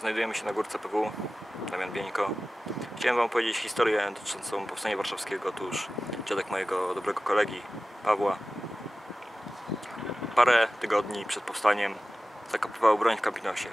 Znajdujemy się na górce PW, Damian Bieńko. Chciałem Wam powiedzieć historię dotyczącą Powstania Warszawskiego. Otóż dziadek mojego dobrego kolegi, Pawła, parę tygodni przed powstaniem zakopywał broń w Kampinosie.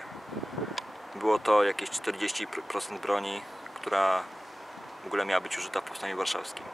Było to jakieś 40% broni, która w ogóle miała być użyta w Powstaniu Warszawskim.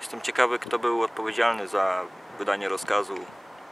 Jestem ciekawy, kto był odpowiedzialny za wydanie rozkazu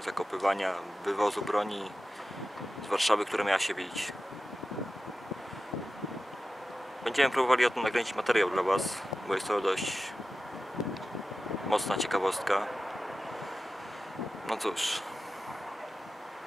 zakopywania, wywozu broni z Warszawy, która miała się bić. Będziemy próbowali o tym nakręcić materiał dla Was, bo jest to dość mocna ciekawostka. No cóż,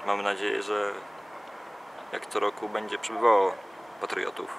mamy nadzieję, że jak co roku będzie przybywało patriotów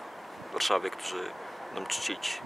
w Warszawie, którzy będą czcić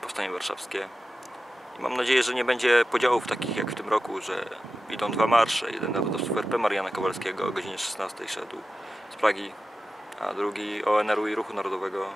powstanie warszawskie. Mam nadzieję, że nie będzie podziałów takich jak w tym roku, że idą dwa marsze. Jeden narodowców RP Mariana Kowalskiego o godzinie 16 szedł z Pragi, a drugi ONR-u i Ruchu Narodowego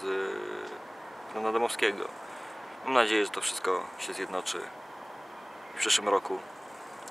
z Fernanda Dąbrowskiego. Mam nadzieję, że to wszystko się zjednoczy. W przyszłym roku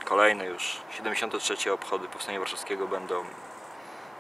kolejne już 73 obchody Powstania Warszawskiego będą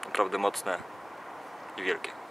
naprawdę mocne i wielkie.